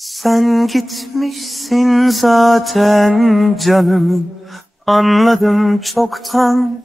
Sen gitmişsin zaten canım. Anladım çoktan.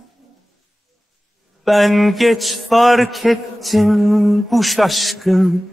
Ben geç fark ettim bu şaşkın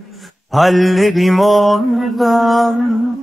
Hallerim ondan.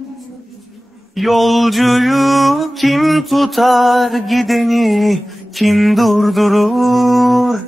Yolcuyu kim tutar gideni kim durdurur?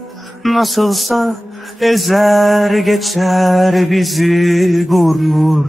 Nasılsa ezer geçer bizi gurur.